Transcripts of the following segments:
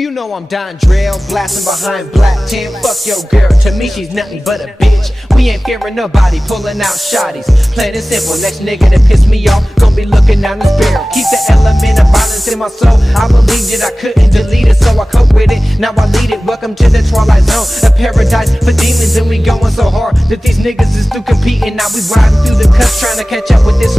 You know I'm Dondrell, blasting behind black tent. Fuck your girl, to me she's nothing but a bitch. We ain't fearing nobody, pulling out shotties. Plain and simple, next nigga that piss me off, gonna be looking down this barrel. Keep the element of violence in my soul. I believed it, I couldn't delete it, so I cope with it. Now I lead it. Welcome to the twilight zone, a paradise for demons, and we going so hard that these niggas is through competing. Now we riding through the cuts, trying to catch up with this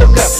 hookup.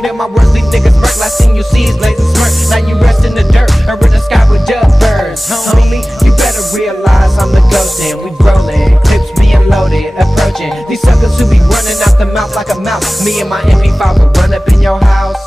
Nigga. My words leave niggas burnt. Last thing you see is laser smirk. Now you rest in the dirt or in the sky with dove birds. Homie, you better realize I'm the ghost and we rolling. Clips being loaded, approaching. These suckers who be running out the mouth like a mouse. Me and my MP5 will run up in your house.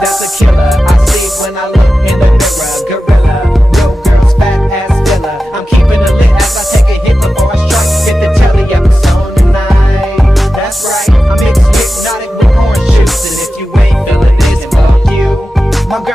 That's a killer. I see when I look in the mirror.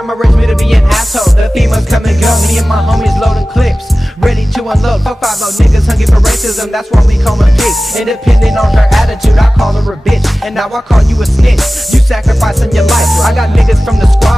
My grandma raised me to be an asshole. The females come and go. Me and my homies loading clips. Ready to unload. Fuck five old niggas hungry for racism. That's why we call them pigs. Independent on her attitude, I call her a bitch. And now I call you a snitch. You sacrificing your life. I got niggas from the squad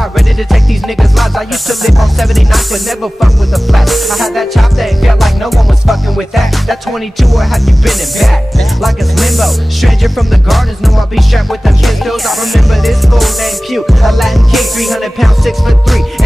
I used to live on 79, but never fuck with the flat. I had that chop that felt like no one was fucking with that. That 22 or have you been in back? Like it's limbo. Stranger from the gardens, know I'll be strapped with them pistols. I remember this fool named Pew, a Latin king, 300 pounds, 6 foot 3,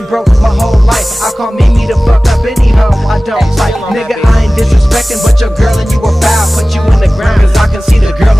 been broke my whole life. I call me me to fuck up any hoe I don't like. Nigga, I ain't disrespecting, but your girl and you are foul. Put you in the ground, cause I can see the girl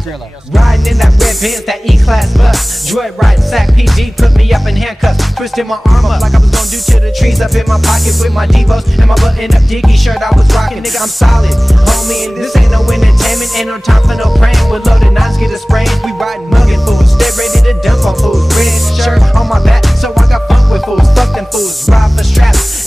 skrilla. Riding in that red Benz, that E-class bus. Joy riding sack PG, put me up in handcuffs. Twisting my arm up like I was gonna do to the trees up in my pocket with my Devos and my button up diggy shirt I was rocking. Nigga, I'm solid, homie, and this ain't no entertainment. Ain't no time for no praying. With loaded knives, get a spraying. We riding mugging fools, stay ready to dump on fools. British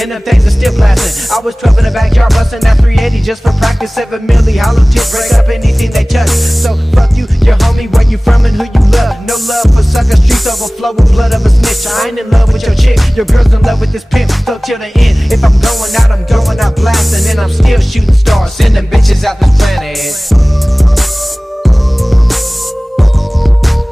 and them things are still blasting. I was 12 in the backyard, busting that 380 just for practice. 7 milli, hollow tips, break up anything they touch. So fuck you, your homie, where you from and who you love. No love for sucker streets overflow with blood of a snitch. I ain't in love with your chick, your girl's in love with this pimp. So till the end, if I'm going out, I'm going out blasting, and I'm still shooting stars, sending bitches out this planet.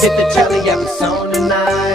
Hit the telly episode tonight.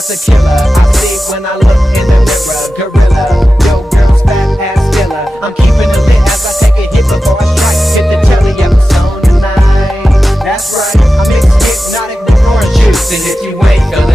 That's a killer. I see when I look in the mirror. Gorilla, yo girl's fat ass killer. I'm keeping it lit as I take a hit before I strike. Hit the telly episode tonight. That's right. I mix hypnotic with orange juice, and if you ain't feeling